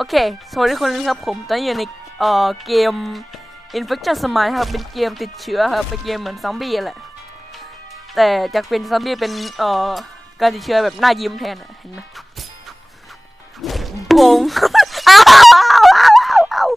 โอเค สวัสดีคนนี้ครับผมตอนนี้อยู่ในเอ่อเกม Infection Smile ครับ เป็นเกมติดเชื้อครับ เป็นเกมเหมือนซอมบี้แหละ แต่จากเป็นซอมบี้เป็นเอ่อการติดเชื้อแบบหน้ายิ้มแทนเห็นไหมโงอ้าวอ้าว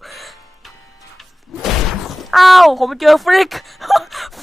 อ้าวผมเจอฟริก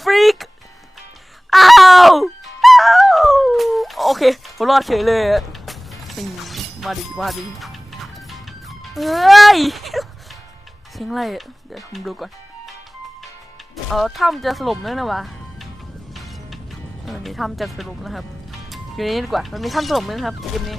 ฟริก อ้าวอ้าวโอเคผมรอดเฉยเลย มาดิมาดิ เฮ้ยเสียงอะไรเดี๋ยวผมดูก่อน เออถ้ำจะสลบแล้วนะวะเออมีถ้ำจะสลบนะครับ อยู่นี้ดีกว่า มันมีถ้ำสลบด้วยนะครับเกมนี้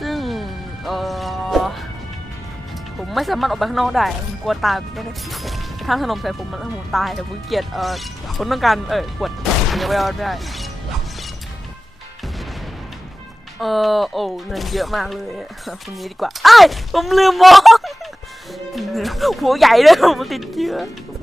ซึ่งเออผมไม่สามารถออกไปข้างนอกได้ผมกลัวตายไม่ได้ถ้าถล่มใส่ผมมันผมตายแต่ผมเกลียดเออผมต้องการเออกดเดี๋ยวไปเอาได้ เออโอ้เงินเยอะมากเลยคนนี้ดีกว่าไอ้ผมลืมมองหัวใหญ่เลยผมติดเชื้อ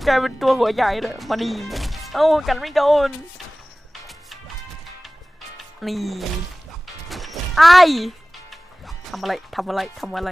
กลายเป็นตัวหัวใหญ่เลยมาดีเอ้ากันไม่โดนนี่ไอ้ทำอะไรทำอะไรทำอะไร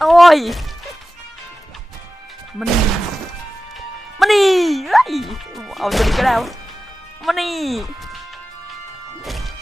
โอ้ยมันนี่มันนี่เฮ้ยเอาตัวนี้ก็ได้วมันนี่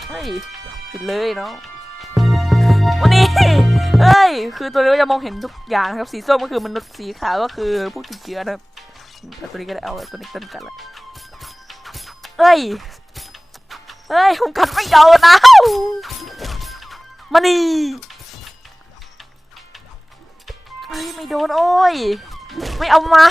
เฮ้ย ปิดเลยเนาะวันนี้เอ้ย คือตัวนี้ก็จะมองเห็นทุกอย่างนะครับ สีส้มก็คือมนุษย์สีขาวก็คือผู้ติดเชื้อนะครับตัวนี้ก็ได้เอาตัวนี้ต้นกันละเอ้ย เอ้ยผมกัดไม่โดนนะมานี่เอ้ยไม่โดนโอ้ย ไม่เอามา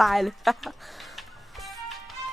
ตายเลย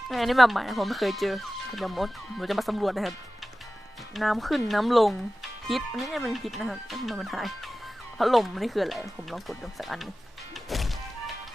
อันนี้แบบใหม่ผมไม่เคยเจอเดี๋ยวมดผมจะมาสำรวจนะครับ น้ำขึ้นน้ำลงพิษอันนี้เนี่ยเป็นพิษนะครับทำไมมันหายพัดลมอันนี่คืออะไร ผมลองกดดูสักอันนึง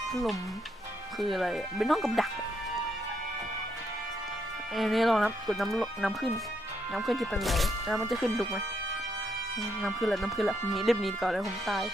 พัดลมคืออะไรเป็นห้องกับดักอะอันนี้ลองนับกดน้ำน้ำขึ้น น้ำขึ้นจะเป็นอะไรน้ำมันจะขึ้นถูกไหมน้ำขึ้นแล้วน้ำขึ้นแล้วผมนีรีบนี้ก่อนเลยผมตาย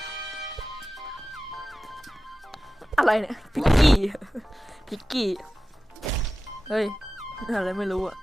อะไรเนี่ยพิกกี้พิกกี้เฮ้ยอะไรไม่รู้อะ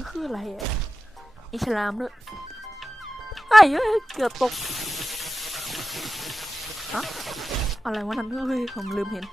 นคืออะไรอะอิสลามด้วยไอ้เอ้ยเกือบตกอะอะไรวะนั่นเฮ้ยผมลืมเห็น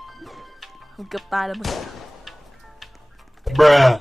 ผมเกือบตายแล้วมึง Bruh.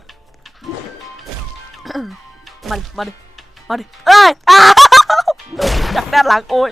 มาดิ มาดิ มาดิ เอ้ยอ้าวจากด้านหลังโอ้ย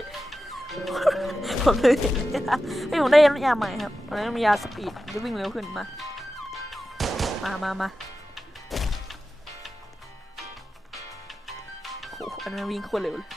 ผมเลยเห็นยาเฮ้ยผมได้ยาใหม่ครับตอนนี้มียาสปีดจะวิ่งเร็วขึ้นมา มามามา โอ้โหอันนั้นวิ่งโคตรเร็วเลย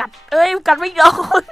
กัด เอ้ย กัดไม่โดน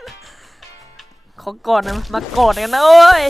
ขอก่อนนะ มาก่อนกันนะเอ้ย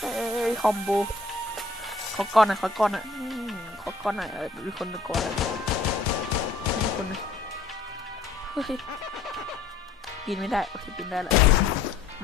เอ้ย คอมโบ ขอก่อนหน่อยขอก่อนหน่อยอืมขอก่อนหน่อยเออมีคนมาก่อนหน่อยมีคนหนึ่งเฮ้ยปีนไม่ได้ โอเคปีนได้แล้ว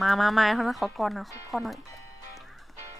มามามาเท่านั้นขอก่อนหน่อยขอก่อนหน่อย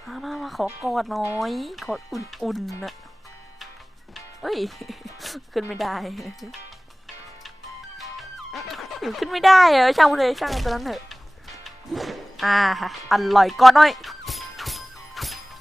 มามามาขอกอดหน่อย ขออุ่นๆนะเอ้ย ขึ้นไม่ได้ อยู่ขึ้นไม่ได้เหรอช่างมันเลยช่างไอ้ตัวนั้นเถอะอ่าฮะอร่อยก่อนหน่อย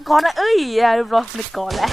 ก่อนนะเอ้ยอะเรียบร้อยไม่ก่อนแล้ว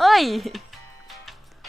เอ้ย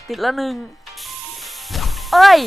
ติดแล้วหนึ่งเอ้ย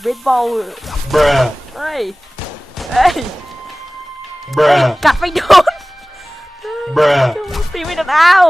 เบสบอล Bruh. เอ้ยเอ้ยเอ้ย Bruh. กัดไม่โดน Bruh. ตีไม่โดนอ้าว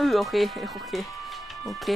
ออโอเคโอเคโอเค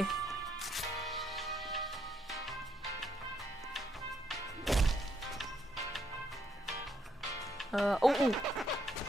เออโอ้โอ้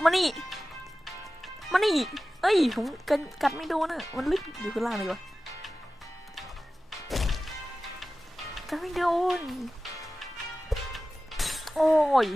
มานี่มานี่เอ้ยผมกันกัดไม่โดนอะมันลึกอยู่ข้างล่างเลยวะกัดไม่โดนโอ้ย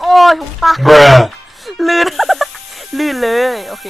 โอ้ยผมตาย Bruh. ลื่นลื่นเลยโอเค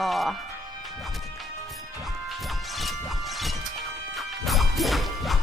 อ๋อ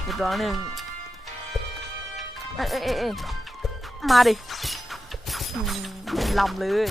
เรียบร้อยหนึ่งเอ้ยเอ้ยเอ้ยเอ้ยมาดิลำเลย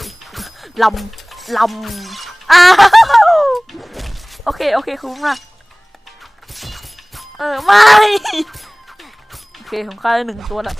ลำลำอ้าวโอเค โอเค คุ้มละเออ ไม่ โอเค ผมฆ่าได้หนึ่งตัวละ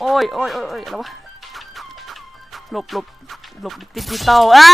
โอ้ยโอ้ยโอ้ยโอ้ยอะไรวะหลบหลบหลบดิจิตอลอ้า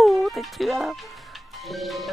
ว ติดเชื้อแล้ว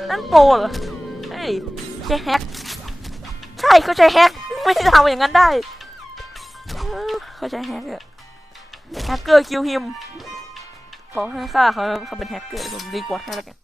นั่นโปรเหรอเฮ้ยใช่แฮกใช่เขาใช้แฮกไม่ได้ทำอย่างนั้นได้เขาใช้แฮกอะแฮกเกอร์คิวฮิมขอให้ค่าเขาเขาเป็นแฮกเกอร์ผมรีกวอร์ดให้แล้วกัน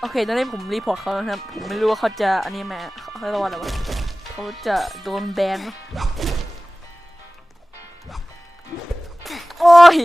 โอเคตอนนี้ผมรีพอร์ตเขาแล้วนะครับ ผมไม่รู้ว่าเขาจะอันนี้ไหม เขาเรียกว่าอะไรวะเขาจะโดนแบนโอ้ย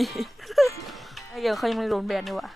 ไอ้เหี้ยังเขายังไม่โดนแบนนี่หว่า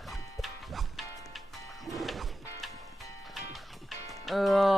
เอ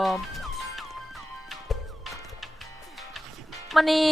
อมานี่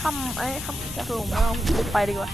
ทำไอ้ทำจะถูกไหมเอาไปดีกว่า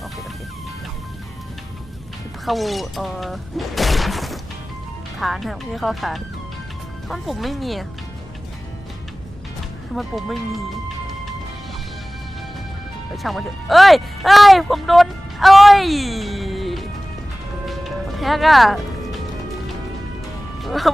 โอเคโอเค เข้าเอ่อฐานฮะไม่เข้าฐานมันปุ่มไม่มีทำไมปุ่มไม่มีไปช่างมันเถอะเอ้ยเอ้ยผมโดนเอ้ยมันแฮกอะ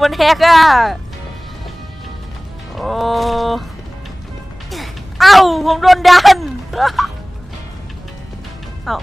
มันแฮกอะโอ้เอ้าผมโดนดันเอ้า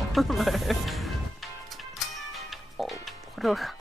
ขอโทษครับ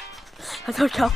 ขอโทษครับ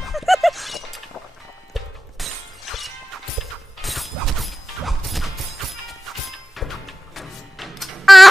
อ้า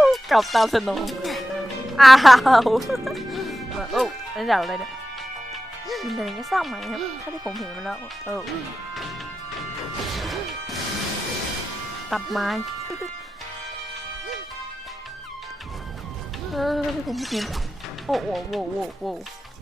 วกลับตามสนองอ้าวโอ้นั่นดาวอะ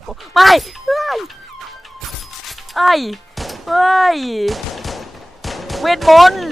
ไมันอะไรเงี้ยสร้างใหม่ครับถ้าที่ผมเห็นมาแล้วเออตัดไม้เออผมเห็นโอ้โหโว้โว้โว้โอ้ไม่เฮ้ยไอ้เฮ้ยเวทมนต์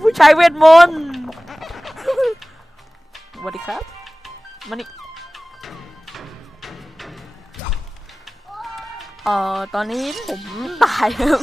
ผู้ชายเวทมนต์สวัสดีครับมานี่เอ่อตอนนี้ผมตายแล้ว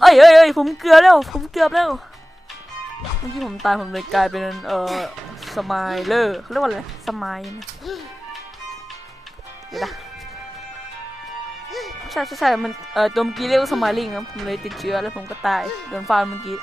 เอ้ยเอ้ยเอ้ยผมเกือบแล้ว ผมเกือบแล้วเมื่อกี้ผมตายผมเลยกลายเป็นเอ่อสมายเลอร์เขาเรียกว่าอะไรสมายนะ เดี๋ยวนะใช่ใช่ใช่มันเอ่อตัวเมื่อกี้เรียกว่าสมายลิงครับผมเลยติดเชื้อแล้วผมก็ตายโดนฟาดเมื่อกี้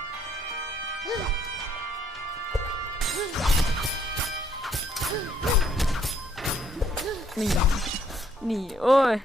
นี่นี่โอ้ย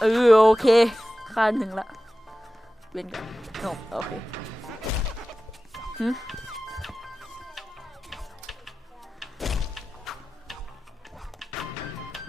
เออโอเคค่าหนึ่งละเว้นกันโอเคอื เ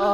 อ่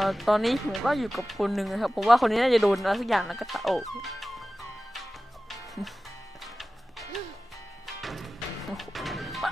อตอนนี้ผมก็อยู่กับคนหนึ่งนะครับผมว่าคนนี้น่าจะโดนอะไรสักอย่างแล้วก็ตะโอก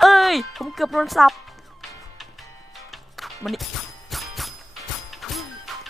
เอ้ย ผมเกือบโดนสับมันนี่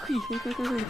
เฮ้ยเฮ้ยเฮ้ยเฮ้ย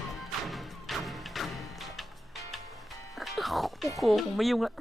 โอ้โหผมไม่ยุ่งละ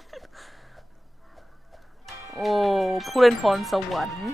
โอ้ผู้เล่นพรสวรรค์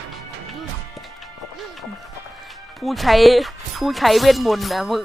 ผู้ใช้ผู้ใช้เวทมนต์นะมึง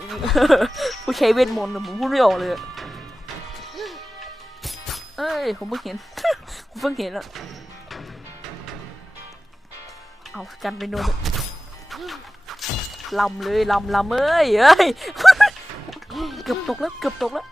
ผู้ใช้เวทมนต์นะผมพูดไม่ออกเลยเอ้ยผมเพิ่งเห็นผมเพิ่งเห็นอะเอากันไปโดนลำเลยลำลำเอ้ยเอ้ยเกือบตกแล้วเกือบตกแล้ว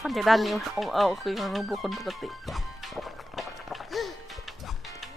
ฟันจากด้านนี้เอาเอาคุยกับบุคคลปกติ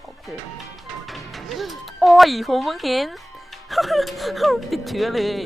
โอเค โอ้ย ผมเพิ่งเห็น ติดเชื้อเลย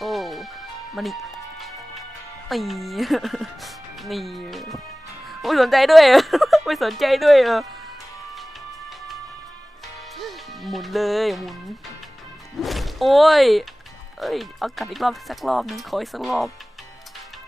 โอ้มานี่นี่นี่ไม่สนใจด้วย ไม่สนใจด้วยเหรอ หมุนเลยหมุน โอ้ย เอ้ย เอากัดอีกรอบสักรอบนึงขออีกสักรอบ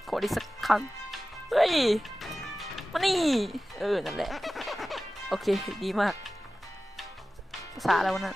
ขออีกสักครั้ง เฮ้ย มานี่ เออ นั่นแหละ โอเค ดีมาก ภาษาแล้วนะ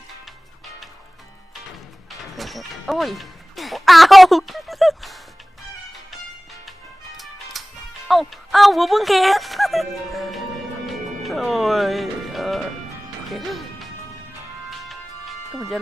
โอ้ยอ้าวเอาเอาหัวเพิ่งเห็นโอ้ย เออโอเค จะ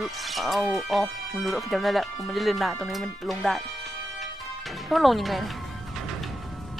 เอาอ๋อผมรู้แล้วผมจำได้แล้ว ผมมันจะเล่นหนาตรงนี้มันลงได้แล้วมันลงยังไงนะ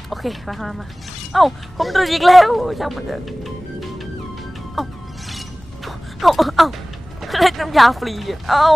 โอเค มามามาเอ้า ผมโดนอีกแล้วช่างมันเถอะเอ้าเอ้าเอ้าเล่นน้ำยาฟรีอะเอ้า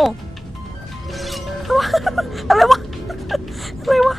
อะไรวะ อะไรวะ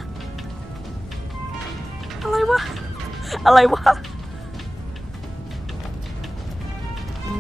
อะไรวะ อะไรวะ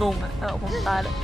งงอะเอ้าผมตายแล้ว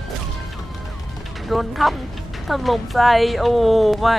โดนทำทำลมใส่โอ้ไม่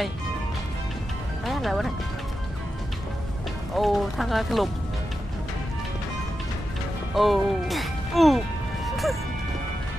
อะไรวะเนี่ยโอ้ทางการถล่มโอ้อู้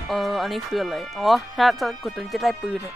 เอออันนี้คืออะไรอ๋อถ้าถ้ากดตัวนี้จะได้ปืนเนี่ย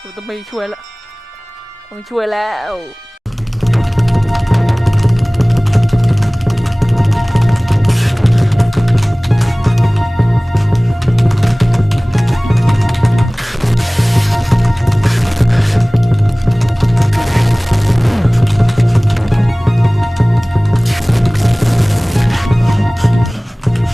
ผมต้องไปช่วยละต้องช่วยแล้ว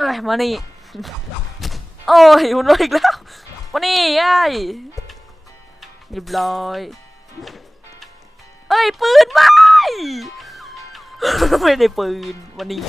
เอ้ยมานี่ โอ้ยหุ่นรถอีกแล้ว มานี่ไอ้เรียบร้อย เอ้ย ปืนไม่ไม่ได้ปืนวันนี้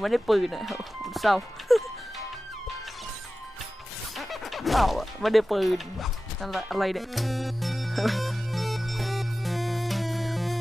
ไม่ได้ปืนอะผมเศร้าเศร้าอะไม่ได้ปืนอะไรอะไรเนี่ย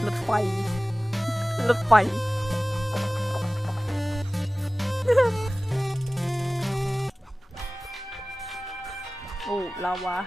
รถไฟ รถไฟ โอ้ลาวา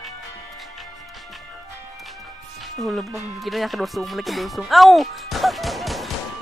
โอ้ลืมผมกินแล้วอยากกระโดดสูงมันเลยกระโดดสูง เอ้า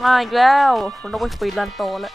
มาอีกแล้วผมต้องไปสปีดรันโตแล้ว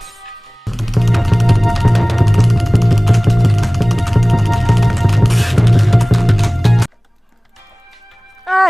ไอ้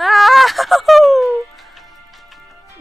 อ้าว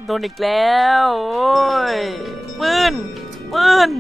โดนอีกแล้ว โอ้ยปืนปืน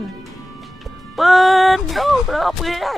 ปืนโอ้เราเอาปืนได้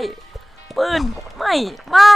ปืนไม่ไม่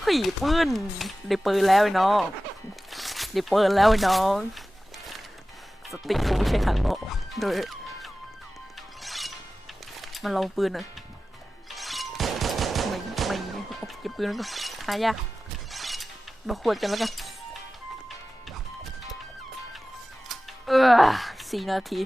เฮ้ยปืนได้ปืนแล้วไอ้น้องได้ปืนแล้วไอ้น้องสติกผมไม่ใช่ทางออกโดยมันเราปืนน่อยไม่ไม่เอาเก็บปืนแล้วก่อนหายากมาขวดกันแล้วกัน สี่นาที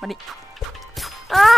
มานี่อ้า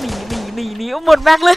หนีหนีหนีหนีหมดแม็กเลย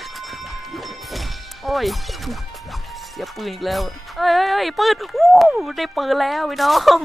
โอ้ย เสียปืนอีกแล้วเอ้ยเอ้ยเอ้ปืนวู้ได้ปืนแล้วพี่น้อง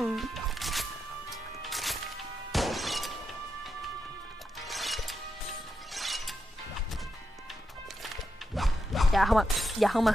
อย่าเข้ามา อย่าเข้ามา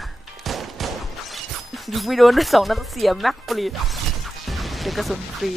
ยิงไม่โดนด้วยสองนัดเสียแม็กฟรี เดี๋ยวกระสุนฟรี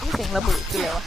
นี่เสียงระเบิดคืออะไรวะ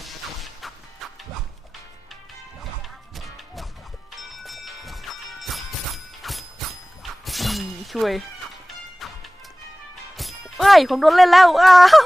อืมช่วยเฮ้ย ผมโดนเล่นแล้ว อ้าว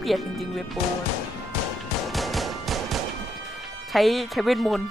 เกลียดจริงๆเลยโปใช้ใช้เวทมนต์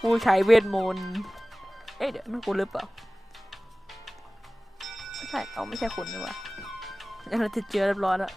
ผู้ใช้เวทมนต์ เอ๊ะเดี๋ยวนั่นคนหรือเปล่า ใช่เอาไม่ใช่คนนี่หว่างั้นเราจะเจอเรียบร้อยแล้ว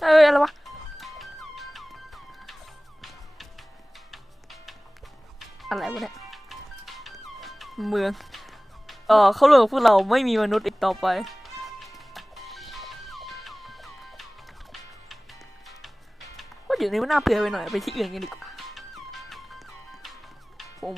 เอ้ยอะไรวะอะไรวะเนี่ยเมืองเออเขาเรื่องพวกเราไม่มีมนุษย์อีกต่อไป ว่าอยู่นี้มันน่าเปลี่ยไปหน่อยไปที่อื่นกันดีกว่าผม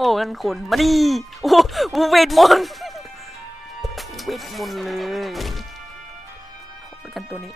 อ้นั่นคนมาดิโอ้เวทมนต์เวทมนต์เลยขอละกันตัวนี้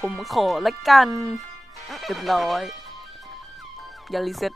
ผมขอละกันเรียบร้อยอย่ารีเซ็ต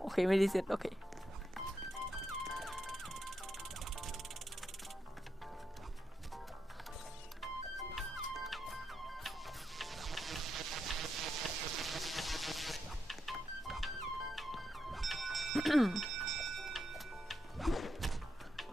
โอเค ไม่รีเซ็ตโอเค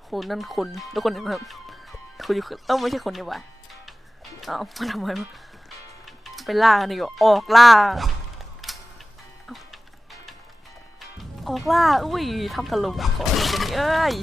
โหนั่นคนแล้วคนไหนมาคุณอยู่เอ้าไม่ใช่คนนี่หว่าเอ้ามาทำไมวะไปล่ากันดีกว่าออกล่า ออกล่า อุ้ยทำถล่มขออย่างนี้เอ้ย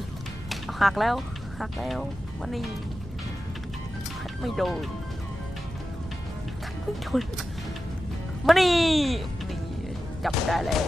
หักแล้วหักแล้ววันนี้ไม่โดนไม่โดนมานี่นี่จับได้แล้ว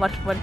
มาดิมาดิ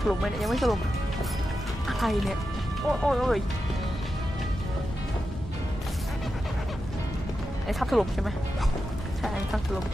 ถล่มไหมเนี่ยยังไม่ถล่มอะไรเนี่ย โอ้ยโอ้ยโอ้ยไอ้ทับถล่มใช่ไหมใช่ไอ้ทับถล่ม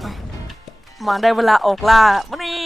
เอามาได้เวลาออกล่ามานี่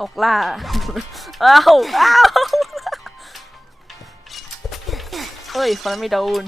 ออกล่า อ้าว อ้าว เฮ้ยฟันไม่โดน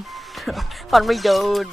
ฟันไม่โดน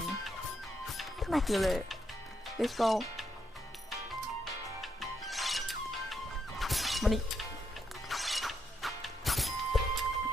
ข้างในคือเลย let's go มานี่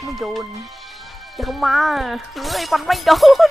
ไม่โดนอย่าเข้ามาเฮ้ยฟันไม่โดน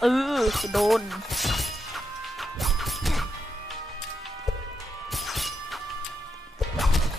เออโดน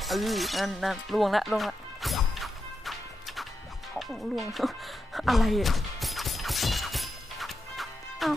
เออนั่นนั่นล่วงละล่วงละอ๋อล่วง อะไรเอ้า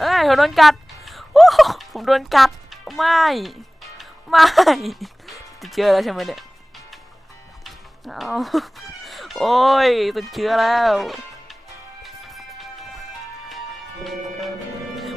เอ้ยผมโดนกัดโอ้โหผมโดนกัด ไม่ ไม่ติดเชื้อแล้วใช่ไหมเนี่ยเอาโอ้ยติดเชื้อแล้ว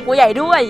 หัวใหญ่ด้วย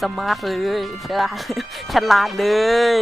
สมาร์ทเลยฉลาดฉลาดเลย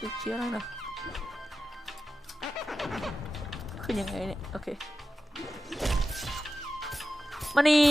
ติดเชื้อแล้วนะขึ้นยังไงเนี่ย โอเค มานี่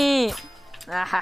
นะฮะ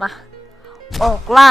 มา ออกล่า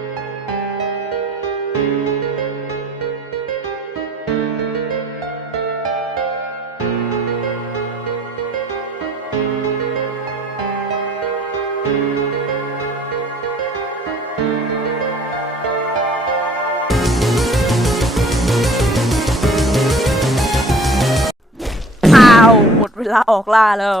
ลาออกล่าแล้ว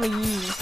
นี่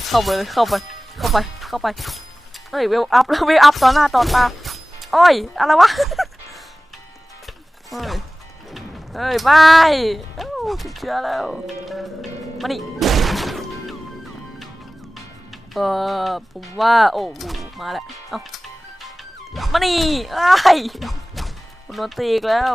เข้าไปเลยเข้าไป เข้าไป เข้าไป เฮ้ยเวลอัพแล้วเวลอัพต่อหน้าต่อตา โอ้ย อะไรวะ เฮ้ย เฮ้ยไม่เอ้าติดเชื้อแล้ว มานี่ เออผมว่าโอ้โหมาแล้วเอ้ามานี่ไอ้โดนตีอีกแล้ว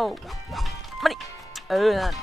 มานี่เออนั่น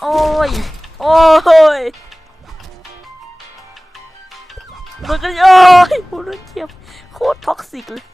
โอ้ยโอ้ยโดนกันโอ้ยผมโดนเจ็บโคตรท็อกซิกเลย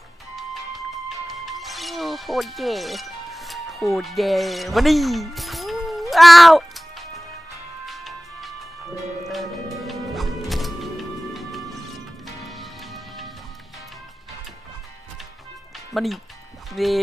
โอ้โคตรแย่โคตรแย่มานี่อ้าว มานี่เด้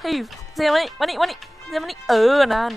เฮ้ยเซมานี่มานี่มานี่เซมานี่เออนั่น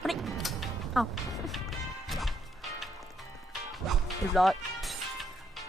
มานี่เอ้าเรียบร้อย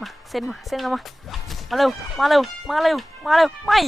มาเส้นมาเส้นมา มาเร็ว มาเร็ว มาเร็ว มาเร็ว ไม่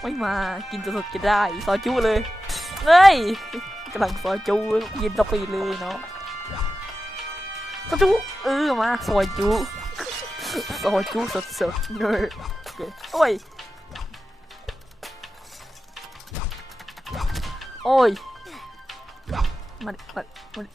ไม่มา กินสดๆจะได้ ซอจูเลย เฮ้ยกำลังซอจูยินตะปีดเลยเนาะ จุ๊เออมาซอยจูสุอยจุ๊สดสดเลยโอ้ยโอ้ยมาดิมาดิ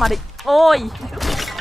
มาดิโอ้ย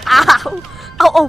อ้าวเอาเอา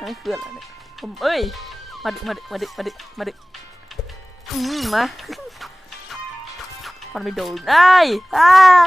นั่นคืออะไรเนี่ยผมเอ้ยมาดิมาดิมาดิมาดิมาดิ อืมมามันไม่โดนได้ได้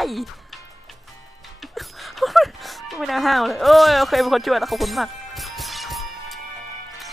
ไม่น่าห้าวเลยเอ้ยโอเคเป็นคนช่วยแล้วขอบคุณมาก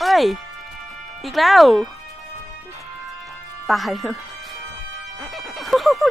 เฮ้ย อีกแล้ว ตาย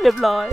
เรียบร้อย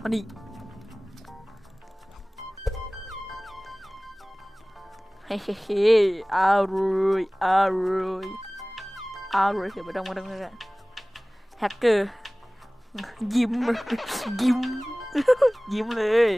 พอดี เฮ้เฮ้เฮ้อร่อยอาร่อยอาร่อยเดี๋ยวไม่ต้องไม่ต้องไม่ต้องแฮกเกอร์ยิ้มยิ้ม ยิ้มเลย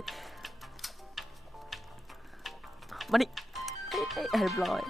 มานี่เอ้ยเรียบร้อย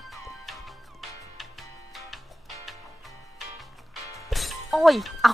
โอ้ย เอา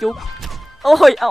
จุ๊บโอ้ย เอา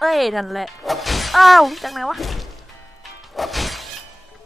เอ้ย นั่นแหละ อ้าว จากไหนวะ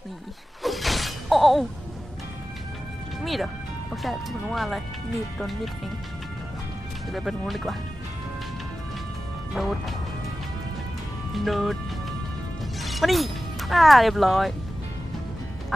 นี่โอ้โมีดเหรอไม่ใช่มันว่าอะไร มีดโดนมีดเองเดี๋ยวไปตรงนู้นดีกว่าโน้ตโน้ตมานี่อ่าเรียบร้อย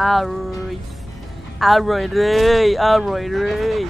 อร่อยอร่อยเลยอร่อยเลย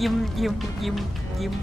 ยิ้มยิ้มยิ้มยิ้ม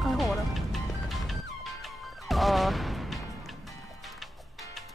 โอ้โหแล้วเออ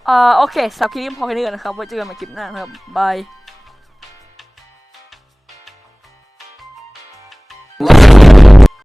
เออโอเคสับคลิปนี้พอแค่นี้ก่อนนะครับไว้เจอกันใหม่คลิปหน้าครับบาย